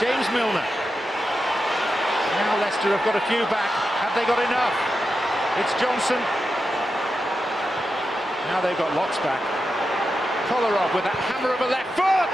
James Milner. Now Leicester have got a few back. Have they got enough? It's Johnson. Now they've got lots back. Kolarov with that hammer of a left foot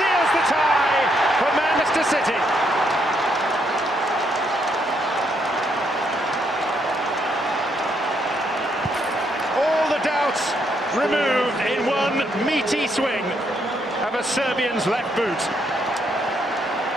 seals the tie for Manchester City. All the doubts removed in one meaty swing of a Serbian's left boot.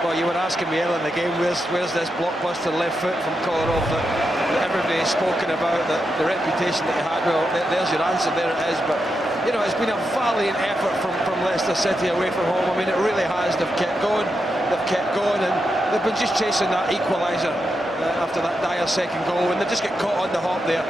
Well, you were asking me earlier in the game, where's where's this blockbuster left foot from Kolarov that, that everybody's spoken about, that the reputation that he had? Well, there's your answer, there it is. But, you know, it's been a valiant effort from, from Leicester City away from home. I mean, it really has. They've kept going, they've kept going, and they've been just chasing that equaliser uh, after that dire second goal, and they just get caught on the hop there.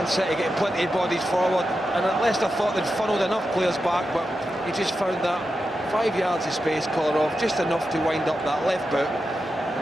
And City getting plenty of bodies forward, and Leicester thought they'd funneled enough players back, but he just found that five yards of space, Kolarov, just enough to wind up that left boot. It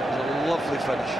was a lovely finish.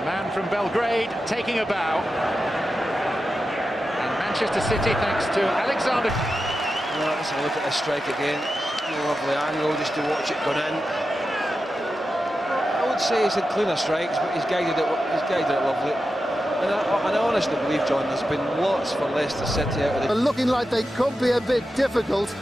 A man from Belgrade taking a bow. And Manchester City, thanks to Aleksandar. Well, let's have a look at this strike again. Lovely angle just to watch it going in. I would say he's had cleaner strikes, but he's guided it. He's guided it lovely. And I, and I honestly believe, John, there's been lots for Leicester City out of the. Looking like they could be a bit difficult.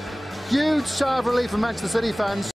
Huge sigh of relief for Manchester City fans.